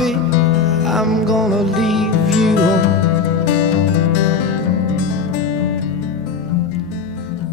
baby, I'm gonna leave you.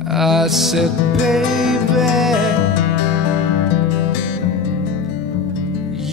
I said, baby,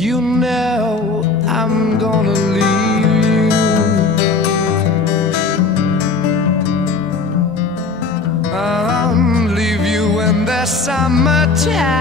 you know I'm gonna leave you. Um, leave you the summertime.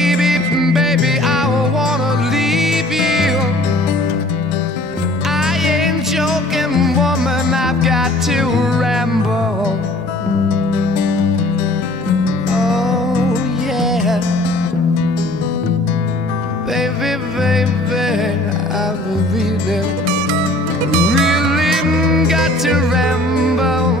To ramble.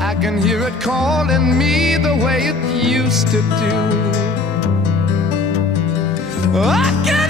I can hear it calling me the way it used to do. I can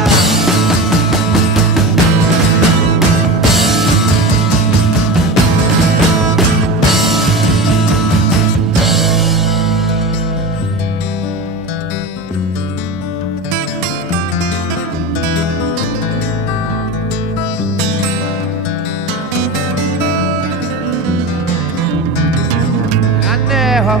know,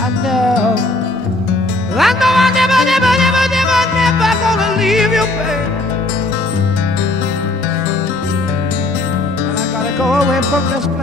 I know, I know I never, never, never, never, never gonna leave you, babe. And I gotta go away from this place.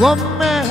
Woman,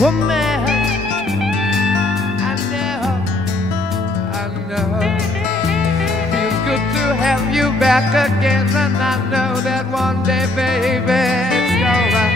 woman, I know, I know. Feels good to have you back again, and I know that one day, baby, it's gonna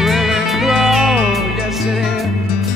really grow. Yes, it is.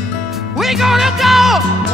We're gonna go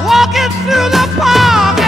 walking through the park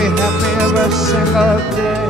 be happy every single day.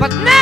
But now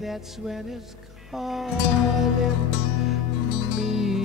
that's when it's calling me.